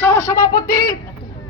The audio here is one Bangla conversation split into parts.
সহসভাপতি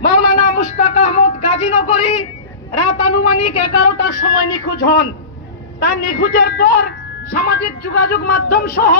মাওলানা মুশতাক আহমদ গাজীনগরী, রাত আনুমানিক এগারোটার সময় নিখোঁজ হন। তার নিখোঁজের পর সামাজিক যোগাযোগ মাধ্যম সহ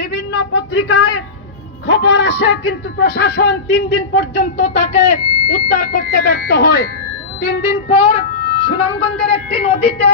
বিভিন্ন পত্রিকায় খবর আসে, কিন্তু প্রশাসন তিন দিন পর্যন্ত তাকে উদ্ধার করতে ব্যর্থ হয়। তিন দিন পর সুনামগঞ্জের একটি নদীতে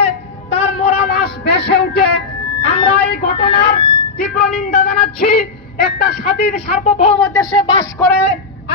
তার মরা লাশ ভেসে উঠে। আমরা এই ঘটনার তীব্র নিন্দা জানাচ্ছি। একটা স্বাধীন সার্বভৌম দেশে বাস করে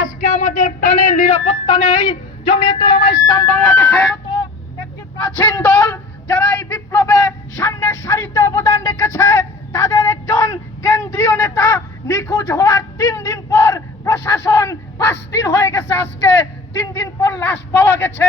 আজকে আমাদের প্রাণের নিরাপত্তা নেই। জমিয়তুল উলামা ইসলাম বাংলাদেশের মতো একটি প্রাচীন দল যারা এই বিপ্লবে সামনের সারিতে অবদান রেখেছে, তাদের একজন কেন্দ্রীয় নেতা নিখোঁজ হওয়ার তিন দিন পর প্রশাসন পাঁচ দিন হয়ে গেছে আজকে। তিন দিন পর লাশ পাওয়া গেছে।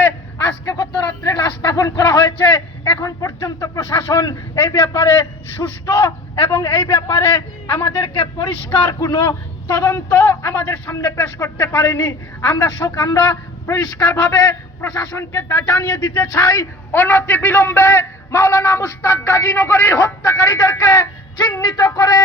আজকে গত রাত্রে লাশ দাফন করা হয়েছে। এখন পর্যন্ত প্রশাসন এই ব্যাপারে সুষ্ঠু এবং এই ব্যাপারে আমাদেরকে পরিষ্কার কোনো তদন্ত আমাদের সামনে পেশ করতে পারেনি। আমরা শোক আমরা পরিষ্কারভাবে প্রশাসনকে জানিয়ে দিতে চাই, অনতি বিলম্বে মাওলানা মুস্তাক গাজীনগরীর হত্যাকারীদেরকে চিহ্নিত করে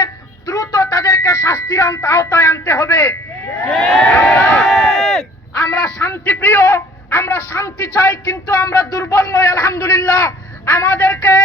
দ্রুত তাদেরকে শাস্তির আওতায় আনতে হবে। আমরা শান্তিপ্রিয়, আমরা শান্তি চাই, কিন্তু আমরা দুর্বল নই আলহামদুলিল্লাহ আমাদেরকে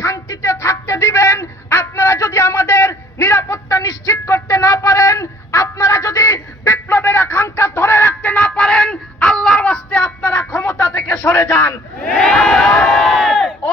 শান্তিতে থাকতে দিবেন আপনারা যদি আমাদের নিরাপত্তা নিশ্চিত করতে না পারেন আপনারা যদি বিপ্লবের আকাঙ্ক্ষা ধরে রাখতে না পারেন আল্লাহর ওয়াস্তে আপনারা ক্ষমতা থেকে সরে যান।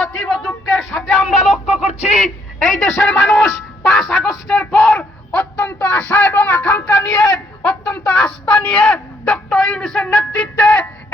অতীব দুঃখের সাথে আমরা লক্ষ্য করছি, এই দেশের মানুষ পাঁচ আগস্টের পর অত্যন্ত আশা এবং আকাঙ্ক্ষা নিয়ে, অত্যন্ত আস্থা নিয়ে ডক্টর ইউনুসের নেতৃত্বে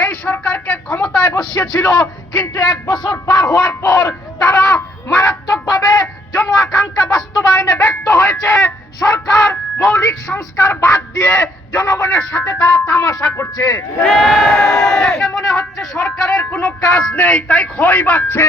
এই সরকারকে ক্ষমতায় বসিয়েছিল। কিন্তু এক বছর পার হওয়ার পর তারা মারাত্মকভাবে মৌলিক সংস্কার বাদ দিয়ে জনগণের সাথে তারা তামাশা করছে। দেখে মনে হচ্ছে সরকারের কোনো কাজ নেই তাই ক্ষয় বাড়ছে।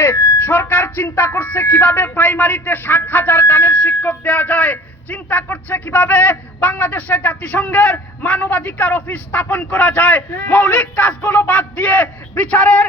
সরকার চিন্তা করছে কীভাবে প্রাইমারিতে ষাট হাজার গানের শিক্ষক দেওয়া যায়। চিন্তা করছে কীভাবে বাংলাদেশের জাতিসংঘের মানবাধিকার অফিস স্থাপন করা যায়। মৌলিক কাজগুলো বাদ দিয়ে বিচারের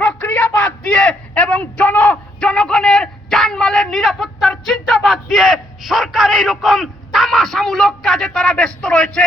প্রক্রিয়া বাদ দিয়ে এবং জন জনগণের জানমালের নিরাপত্তার চিন্তা বাদ দিয়ে সরকার এইরকম তামাশামূলক কাজে তারা ব্যস্ত রয়েছে।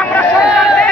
আমরা সরকারকে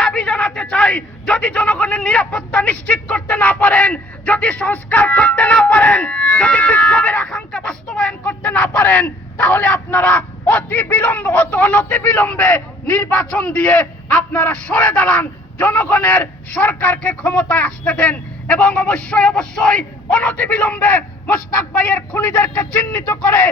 দাবি জানাতে চাই, যদি জনগণের নিরাপত্তা নিশ্চিত করতে না পারেন, যদি সংস্কার করতে না পারেন, যদি বিপ্লবের আকাঙ্ক্ষা বাস্তবায়ন করতে না পারেন, তাহলে আপনারা অতি বিলম্ব অনতি বিলম্বে নির্বাচন দিয়ে আপনারা সরে দাঁড়ান, জনগণের সরকারকে ক্ষমতায় আসতে দেন এবং অবশ্যই অবশ্যই অনতি বিলম্বে মোস্তাক ভাইয়ের খুনিদেরকে চিহ্নিত করে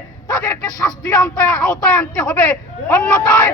তাদেরকে শাস্তির আওতায় আওতায় আনতে হবে। অন্যথায়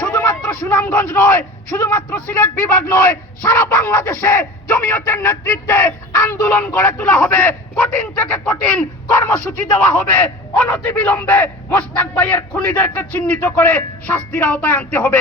শুধুমাত্র সুনামগঞ্জ নয়, শুধুমাত্র সিলেট বিভাগ নয়, সারা বাংলাদেশে জমিয়তের নেতৃত্বে আন্দোলন গড়ে তোলা হবে। কঠিন থেকে কঠিন কর্মসূচি দেওয়া হবে। অনতি বিলম্বে মোস্তাক ভাইয়ের খুনিদেরকে চিহ্নিত করে শাস্তির আওতায় আনতে হবে।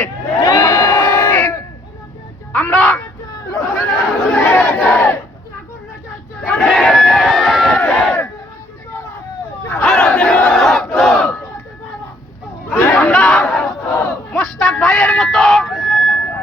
মতো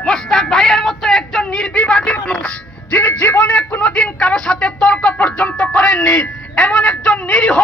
মোস্তাক ভাইয়ের মতো একজন নির্বিবাদী মানুষ, যিনি জীবনে কোনোদিন কারও সাথে তর্ক পর্যন্ত করেননি। এমন একজন নিরীহ,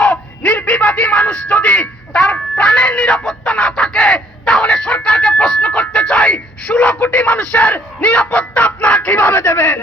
নির্বিবাদী মানুষ যদি তার প্রাণের নিরাপত্তা না থাকে, তাহলে সরকারকে প্রশ্ন করতে চাই, ষোলো কোটি মানুষের নিরাপত্তা আপনারা কীভাবে দেবেন?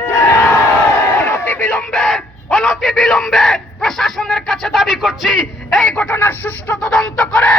বিলম্বে, অনতি বিলম্বে প্রশাসনের কাছে দাবি করছি, এই ঘটনার সুষ্ঠু তদন্ত করে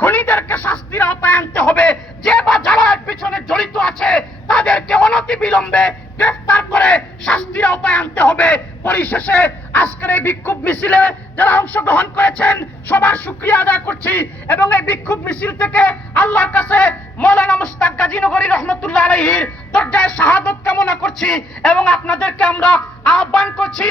খুনিদেরকে শাস্তির আওতায় আনতে হবে। যে বা যারা এর পিছনে জড়িত আছে, তাদেরকে অনতি বিলম্বে গ্রেফতার করে শাস্তির আওতায় আনতে হবে। পরিশেষে আজকের এই বিক্ষোভ মিছিলে যারা অংশগ্রহণ করেছেন, সবার শুক্রিয়া আদায় করছি এবং এই বিক্ষোভ মিছিল থেকে আল্লাহর কাছে মৌলানা মুস্তাক গাজীনগরী রহমতুল্লাহ আলহির দরজায় শাহাদত কামনা করছি এবং আপনাদেরকে আমরা আহ্বান করছি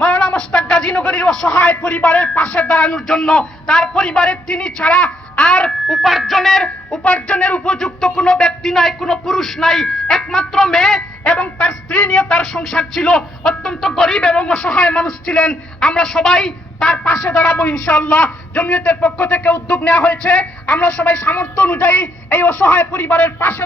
মৌলানা মুস্তাক গাজীনগরীর অসহায় পরিবারের পাশে দাঁড়ানোর জন্য। তার পরিবারের তিনি ছাড়া আর উপার্জনের উপার্জনের উপযুক্ত কোনো ব্যক্তি নাই, কোনো পুরুষ নাই। একমাত্র মেয়ে এবং তার স্ত্রী নিয়ে তার সংসার ছিল। অত্যন্ত গরিব এবং অসহায় মানুষ ছিলেন। আমরা সবাই তার পাশে দাঁড়াবো ইনশাআল্লাহ। জমিয়তের পক্ষ থেকে উদ্যোগ নেওয়া হয়েছে। আমরা সবাই সামর্থ্য অনুযায়ী এই অসহায় পরিবারের পাশে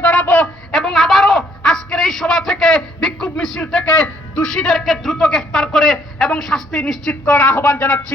দাঁড়াবো এবং আবারও আজকের এই সভা থেকে, বিক্ষোভ মিছিল থেকে দোষীদেরকে দ্রুত গ্রেফতার করে এবং শাস্তি নিশ্চিত করার আহ্বান জানাচ্ছি।